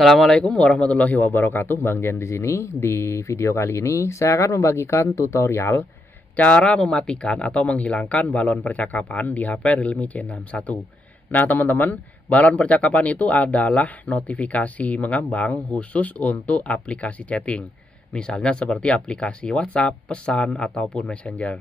Assalamualaikum warahmatullahi wabarakatuh, Bang Jan di sini. Di video kali ini saya akan membagikan tutorial cara mematikan atau menghilangkan balon percakapan di HP Realme C61. Nah, teman-teman, balon percakapan itu adalah notifikasi mengambang khusus untuk aplikasi chatting. Misalnya seperti aplikasi WhatsApp, pesan ataupun Messenger.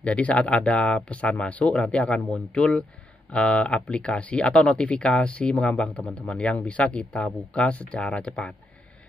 Jadi saat ada pesan masuk nanti akan muncul uh, aplikasi atau notifikasi mengambang teman-teman yang bisa kita buka secara cepat.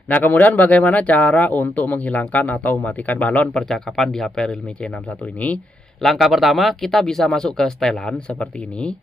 Nah, kemudian bagaimana cara untuk menghilangkan atau mematikan balon percakapan di HP Realme C61 ini? Langkah pertama, kita bisa masuk ke setelan seperti ini.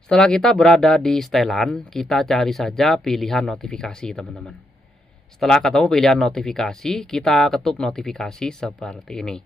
Setelah kita berada di setelan, kita cari saja pilihan notifikasi, teman-teman. Setelah ketemu pilihan notifikasi, kita ketuk notifikasi seperti ini.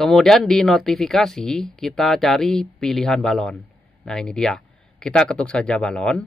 Kemudian di notifikasi kita cari pilihan balon. Nah ini dia. Kita ketuk saja balon.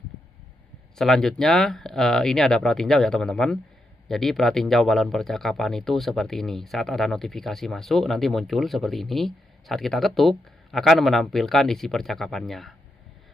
Selanjutnya eh, ini ada pratinjau ya teman-teman. Jadi pratinjau balon percakapan itu seperti ini. Saat ada notifikasi masuk nanti muncul seperti ini. Saat kita ketuk akan menampilkan isi percakapannya.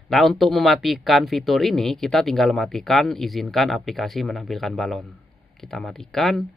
Nah untuk mematikan fitur ini kita tinggal matikan izinkan aplikasi menampilkan balon. Kita matikan.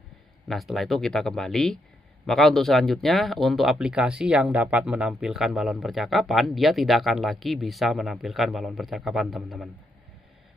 Nah setelah itu kita kembali. Maka untuk selanjutnya, untuk aplikasi yang dapat menampilkan balon percakapan, dia tidak akan lagi bisa menampilkan balon percakapan, teman-teman.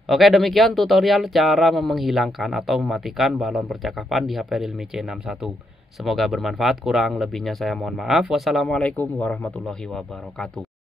Oke, demikian tutorial cara menghilangkan atau mematikan balon percakapan di HP Realme C61. Semoga bermanfaat, kurang lebihnya saya mohon maaf. Wassalamualaikum warahmatullahi wabarakatuh.